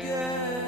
and